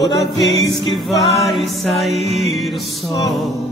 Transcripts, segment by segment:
Toda vez que vai sair o sol,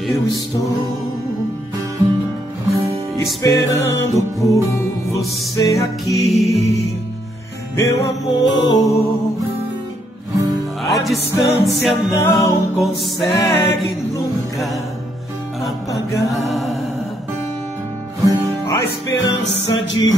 eu estou esperando por você aqui, meu amor. A distância não consegue nunca apagar a esperança de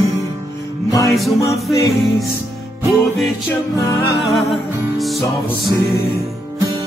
mais uma vez poder te amar. Só você,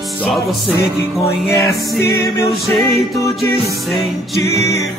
só você que conhece meu jeito de sentir,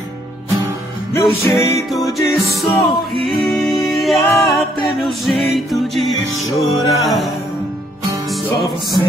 meu jeito de sorrir, até meu jeito de chorar. Só você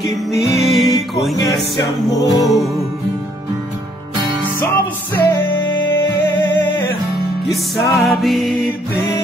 que me conhece, amor. Só você que sabe bem.